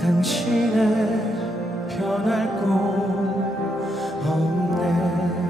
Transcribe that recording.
당신의 변할 곳 없네.